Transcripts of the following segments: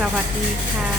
สวัสดีค่ะ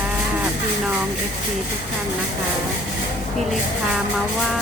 พี่น้องเอฟซีทุกท่านนะคะ พี่เล็กพามาไหว้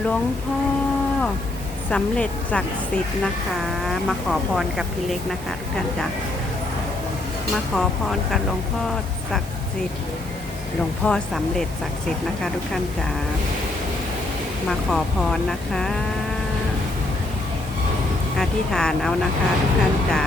หลวงพ่อสำเร็จศักดิ์สิทธิ์นะคะ มาขอพรกับพี่เล็กนะคะ ทุกท่านจ้ะมาขอพรกับหลวงพ่อศักดิ์สิทธิ์หลวงพ่อสำเร็จศักดิ์สิทธิ์นะคะ ทุกท่านจ้ะมาขอพรนะคะ อธิษฐานเอานะคะ ทุกท่านจ้ะ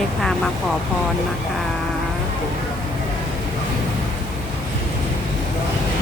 เล็กพามาขอพรนะคะ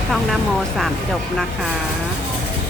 ท่องนโมสามจบนะคะ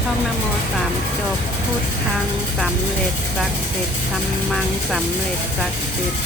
ท่องนโมสามจบพุทธังสำเร็จศักดิ์สิทธิ์ธรรมังสำเร็จศักดิ์สิทธิ์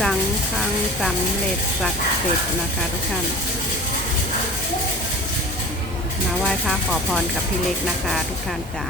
สังฆังสำเร็จศักดิ์สิทธิ์นะคะทุกท่านมาไหว้พระขอพรกับพี่เล็กนะคะ ทุกท่านจ้า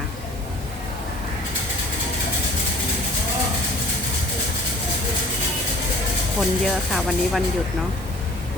คนเยอะค่ะ วันนี้วันหยุดเนาะ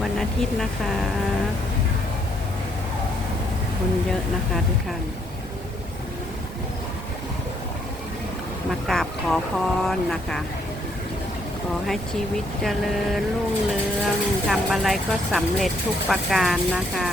วันอาทิตย์นะคะ คนเยอะนะคะทุกท่านมากราบขอพรนะคะ ขอให้ชีวิตเจริญรุ่งเรืองทำอะไรก็สำเร็จทุกประการนะคะ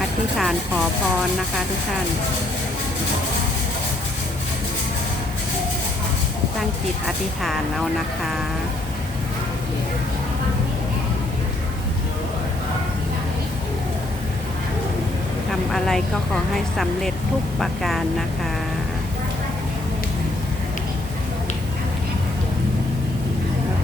อธิษฐานขอพรนะคะทุกท่าน จิตอธิษฐานเอานะคะทำอะไรก็ขอให้สำเร็จทุกประการนะคะ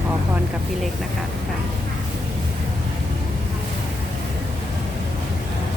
ขอพรกับพี่เล็กนะคะทุกท่าน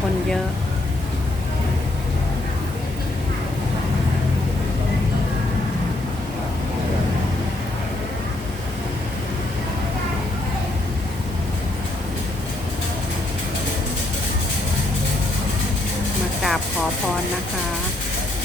คนเยอะ อพรนะคะ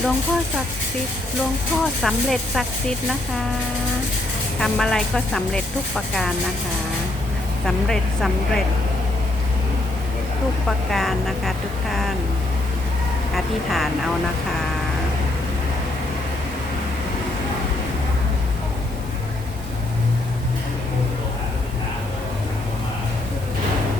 หลวงพ่อศักดิ์สิทธิ์หลวงพ่อสำเร็จศักดิ์สิทธิ์นะคะทำอะไรก็สำเร็จทุกประการนะคะสำเร็จสำเร็จทุกประการนะคะทุกท่านอธิษฐานเอานะคะ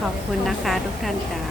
ขอบคุณนะคะทุกท่านจ้า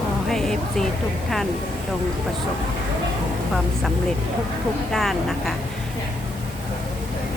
ขอให้เอฟซีทุกท่านจงประสบความสำเร็จทุกๆด้านนะคะ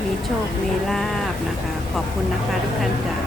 มีโชค มีลาบนะคะ ขอบคุณนะคะทุกท่านจ้า